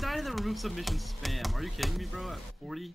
died in the remove submission spam. Are you kidding me, bro? At 40?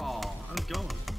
Oh, I was going.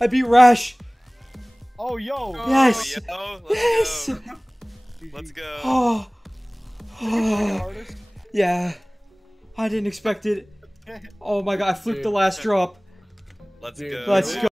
I beat Rash. Oh, yo. Oh, oh, yes. Yo, let's Yes. go. Let's go. Oh. Oh. Yeah. I didn't expect it. Oh my god, I flipped the last drop. Let's Dude, go. Let's go.